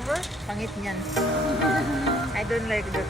flower? Pangit niyan. I don't like that.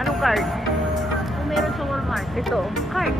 Anong card? Kung meron sa Walmart. Ito, card.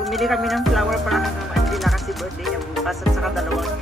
Bumili kami ng flower para kay Mama Angela kasi birthday niya bukas at saka dalawang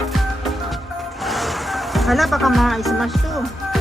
Hala, baka ma-smash to.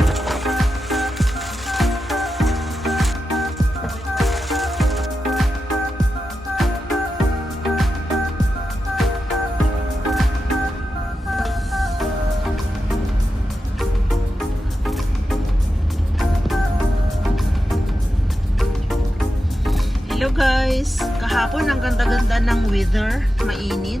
Hello guys! Kahapon ang ganda-ganda ng weather, mainit.